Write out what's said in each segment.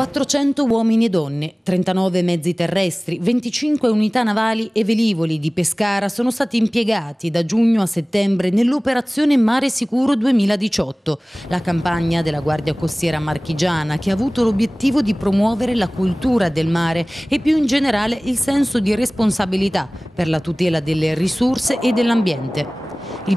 400 uomini e donne, 39 mezzi terrestri, 25 unità navali e velivoli di Pescara sono stati impiegati da giugno a settembre nell'operazione Mare Sicuro 2018, la campagna della Guardia Costiera Marchigiana che ha avuto l'obiettivo di promuovere la cultura del mare e più in generale il senso di responsabilità per la tutela delle risorse e dell'ambiente. Il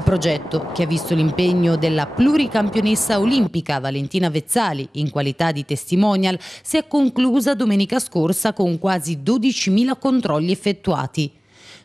progetto, che ha visto l'impegno della pluricampionessa olimpica Valentina Vezzali in qualità di testimonial, si è conclusa domenica scorsa con quasi 12.000 controlli effettuati.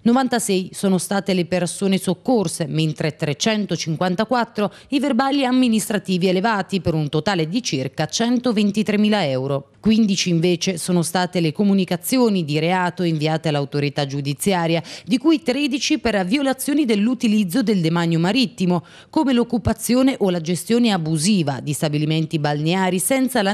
96 sono state le persone soccorse, mentre 354 i verbali amministrativi elevati per un totale di circa 123.000 euro. 15 invece sono state le comunicazioni di reato inviate all'autorità giudiziaria, di cui 13 per violazioni dell'utilizzo del demanio marittimo, come l'occupazione o la gestione abusiva di stabilimenti balneari senza la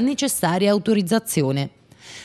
necessaria autorizzazione.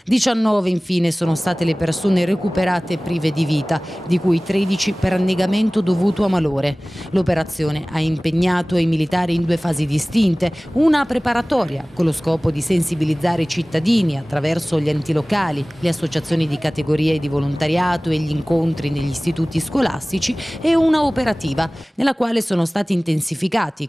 19 infine sono state le persone recuperate prive di vita, di cui 13 per annegamento dovuto a malore. L'operazione ha impegnato i militari in due fasi distinte, una preparatoria con lo scopo di sensibilizzare i cittadini attraverso gli enti locali, le associazioni di categorie di volontariato e gli incontri negli istituti scolastici e una operativa nella quale sono stati intensificati i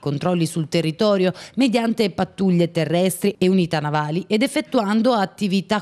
controlli sul territorio mediante pattuglie terrestri e unità navali ed effettuando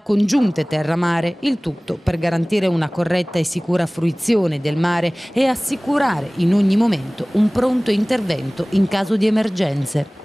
congiunte terra-mare, il tutto per garantire una corretta e sicura fruizione del mare e assicurare in ogni momento un pronto intervento in caso di emergenze.